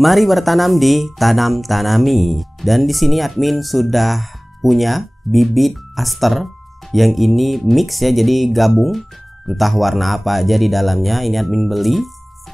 Mari bertanam di Tanam Tanami. Dan di sini admin sudah punya bibit aster yang ini mix ya jadi gabung entah warna apa aja di dalamnya. Ini admin beli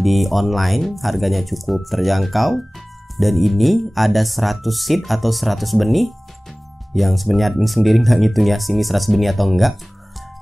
di online, harganya cukup terjangkau. Dan ini ada 100 seed atau 100 benih yang sebenarnya admin sendiri nggak ngitung ya sini 100 benih atau enggak.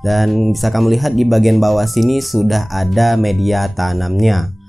Dan bisa kamu lihat di bagian bawah sini sudah ada media tanamnya.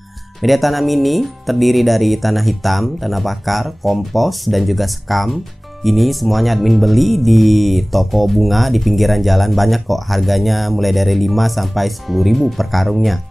Media tanam ini terdiri dari tanah hitam, tanah bakar, kompos, dan juga sekam. Ini semuanya admin beli di toko bunga di pinggiran jalan banyak kok harganya mulai dari 5 sampai 10 ribu per karungnya.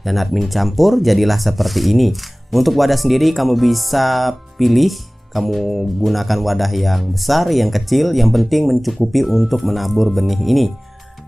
Dan admin campur jadilah seperti ini. Untuk wadah sendiri kamu bisa pilih kamu gunakan wadah yang besar, yang kecil, yang penting mencukupi untuk menabur benih ini.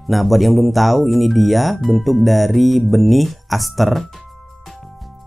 Nah, buat yang belum tahu, ini dia bentuk dari benih aster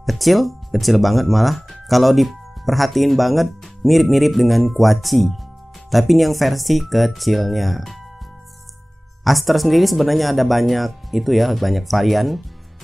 kecil kecil banget malah. Kalau diperhatiin banget mirip-mirip dengan kuaci tapi ini yang versi kecilnya. Aster sendiri sebenarnya ada banyak itu ya banyak varian.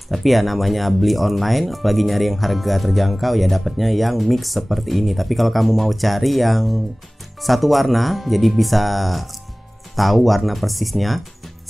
Tapi ya namanya beli online apalagi nyari yang harga terjangkau ya dapatnya yang mix seperti ini. Tapi kalau kamu mau cari yang satu warna jadi bisa tahu warna persisnya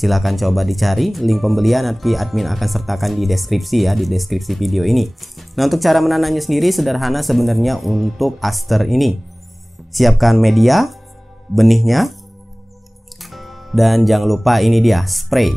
Silahkan coba dicari, link pembelian nanti admin akan sertakan di deskripsi ya, di deskripsi video ini. Nah untuk cara menanamnya sendiri sederhana sebenarnya untuk aster ini. Siapkan media, benihnya, dan jangan lupa ini dia spray.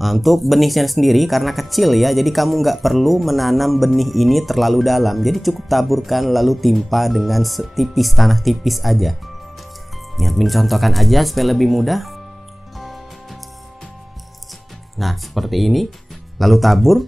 Nah, untuk benihnya sendiri karena kecil ya, jadi kamu nggak perlu menanam benih ini terlalu dalam. Jadi cukup taburkan lalu timpa dengan tipis tanah tipis aja. Admin contohkan aja supaya lebih mudah. Nah, seperti ini. Lalu tabur.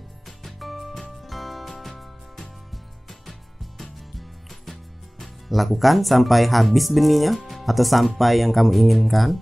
Lakukan sampai habis benihnya atau sampai yang kamu inginkan.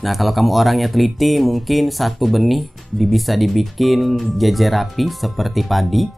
Nah, kalau kamu orangnya teliti, mungkin satu benih bisa dibikin jejer rapi seperti padi.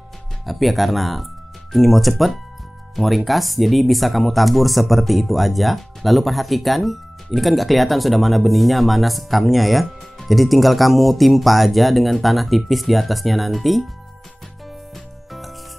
Tapi ya karena ini mau cepet, mau ringkas, jadi bisa kamu tabur seperti itu aja. Lalu perhatikan ini kan gak kelihatan sudah mana benihnya mana sekamnya ya jadi tinggal kamu timpa aja dengan tanah tipis di atasnya nanti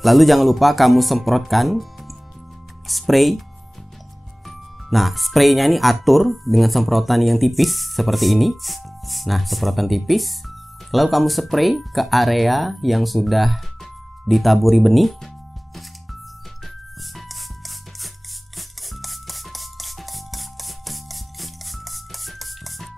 lalu jangan lupa kamu semprotkan spray. Nah spraynya ini atur dengan semprotan yang tipis seperti ini. Nah semprotan tipis. Lalu kamu spray ke area yang sudah ditaburi benih.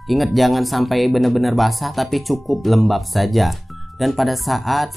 Ingat jangan sampai benar-benar basah tapi cukup lembab saja. Dan pada saat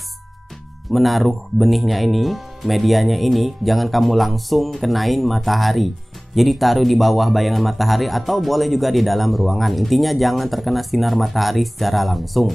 menaruh benihnya ini, medianya ini, jangan kamu langsung kenain matahari. Jadi taruh di bawah bayangan matahari atau boleh juga di dalam ruangan. Intinya jangan terkena sinar matahari secara langsung.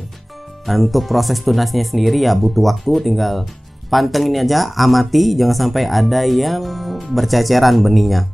Dan untuk proses tunasnya sendiri ya butuh waktu tinggal pantengin aja, amati jangan sampai ada yang berceceran benihnya.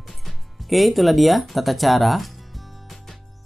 Oke, itulah dia tata cara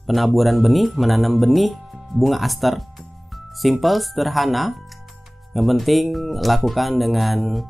penaburan benih, menanam benih bunga aster. Simple, sederhana. Yang penting lakukan dengan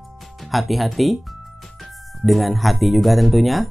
hati-hati, dengan hati juga tentunya.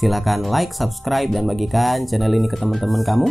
Silahkan like, subscribe, dan bagikan channel ini ke teman-teman kamu.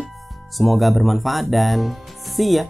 Semoga bermanfaat dan see ya!